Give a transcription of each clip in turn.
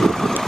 you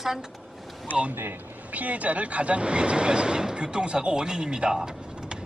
서산 가운데 피해자를 가장 크게 증가시킨 교통사고 원인입니다.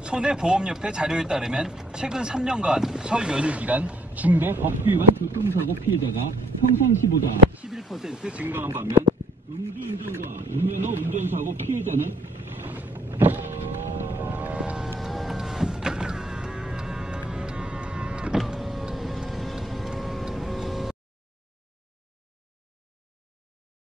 손해보험협회 자료에 따르면 최근 3년간 설 연휴 기간 중대 법규 위반 교통사고 피해자가 평상시보다 11% 증가한 반면 음주운전과 무면허 운전사고 피해자는